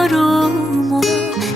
Bakıyorum ona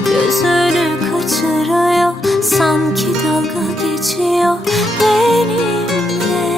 gözünü kaçırıyor Sanki dalga geçiyor benimle.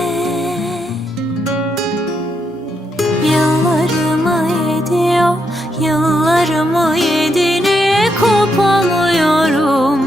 Yıllarımı ediyor, yıllarımı yedini Kopamıyorum,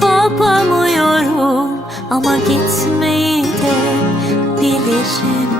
kopamıyorum. Ama gitmeyi de bilirim.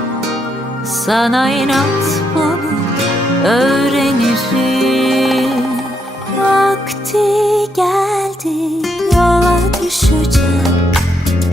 Sana inat bana öyle Vakti geldi yola düşeceğim.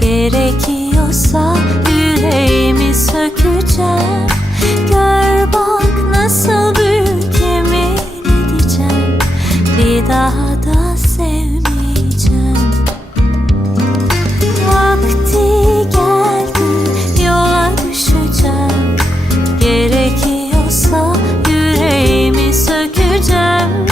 Gerekiyorsa yüreğimi sökeceğim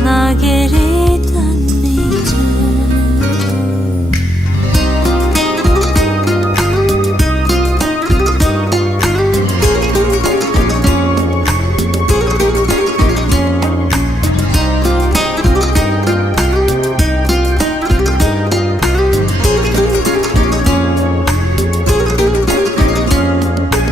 떠나게 리던 이제.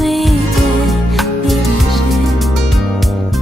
miydi bilirim.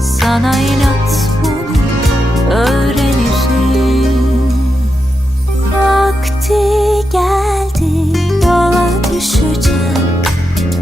Sana inat bunu öğrenirim. Vakti geldi yola düşeceğim.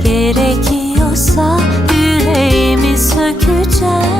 Gerekiyorsa yüreğimi sökeceğim.